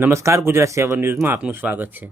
નમસ્કાર, ગુજરાત સેવન ન્યૂઝમાં આપનું સ્વાગત છે.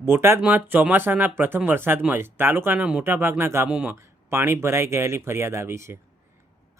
બોટાદમાં ચોમાસાના પ્રથમ વરસાદમાં જ તાલુકાના મોટાભાગના ગામોમાં પાણી ભરાઈ ગયેલી ફરિયાદ આવી છે.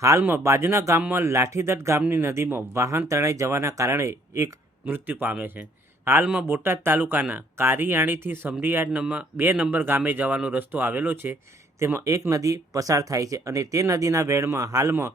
હાલમાં બાજુના ગામમાં લાઠીદટ ગામની નદીમાં વાહન તણાઈ જવાના કારણે એક મૃત્યુ પામે છે. હાલમાં બોટાદ તાલુકાના કારિયાણીથી સમઢિયાળ નંબર બે નંબર ગામે જવાનો રસ્તો આવેલો છે. તેમાં એક નદી પસાર થાય છે અને તે નદીના વેણમાં હાલમાં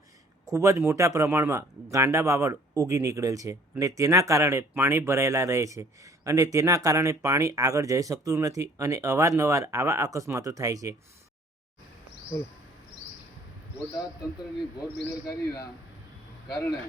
ખૂબ જ મોટા પ્રમાણમાં ગાંડા બાવળ ઉગી નીકળેલ છે અને તેના કારણે પાણી ભરાયેલા રહે છે અને તેના કારણે પાણી આગળ જઈ શકતું નથી અને અવારનવાર આવા અકસ્માતો થાય છે. બોટાદ તંત્રની ઘોર બેદરકારીના કારણે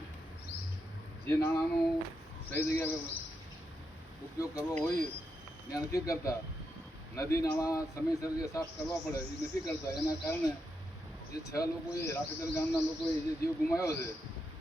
જે નાણાંનો સહી જગ્યાએ ઉપયોગ કરવો હોય ત્યાં નથી કરતા. નદી નાળા સમયસર જે સાફ કરવા પડે એ નથી કરતા. એના કારણે જે છ લોકોએ રાખેતર ગામના લોકોએ જે જીવ ગુમાવ્યો છે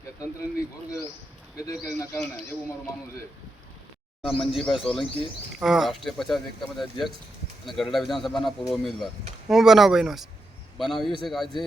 કે તંત્રની ઘોર બેદરકારીના કારણે એવું મારું માનવું છે. મનજીભાઈ સોલંકી રાષ્ટ્રીય પંચાયત એકતા બધા અધ્યક્ષ અને ગઢડા વિધાનસભાના પૂર્વ ઉમેદવાર. હું બનાવ બન્યો છે. બનાવ એવું છે કે આજે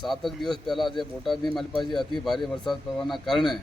સાતક દિવસ પહેલાં જે બોટાદની માલપાજી અતિ ભારે વરસાદ પડવાના કારણે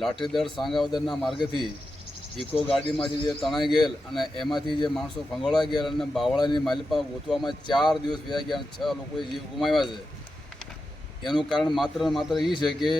લાઠીદળ સાંગાવદરના માર્ગેથી ઇકો ગાડીમાંથી જે તણાઈ ગયેલ અને એમાંથી જે માણસો ફંગોળાઈ ગયેલ અને બાવળાની માલિપા ગોતવામાં ચાર દિવસ વ્યા ગયા અને છ લોકોએ જીવ ગુમાવ્યા છે. એનું કારણ માત્ર માત્ર એ છે કે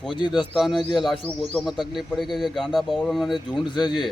ફોજી દસ્તાને જે લાશો ગોતવામાં તકલીફ પડી ગઈ છે, ગાંડા બાવળોના જે ઝુંડ છે જે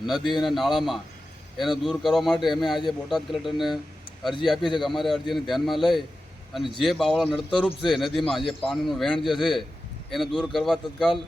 નદી અને નાળામાં, એને દૂર કરવા માટે અમે આજે બોટાદ કલેક્ટરને અરજી આપી છે કે અમારે અરજીને ધ્યાનમાં લઈ અને જે બાવળા નડતરરૂપ છે નદીમાં, જે પાણીનું વહેણ જે છે, એને દૂર કરવા તત્કાલ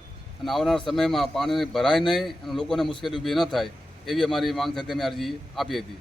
અને આવનાર સમયમાં પાણી ભરાય નહીં અને લોકોને મુશ્કેલી ઊભી ન થાય, એવી અમારી માંગ સાથે અમે અરજી આપી હતી.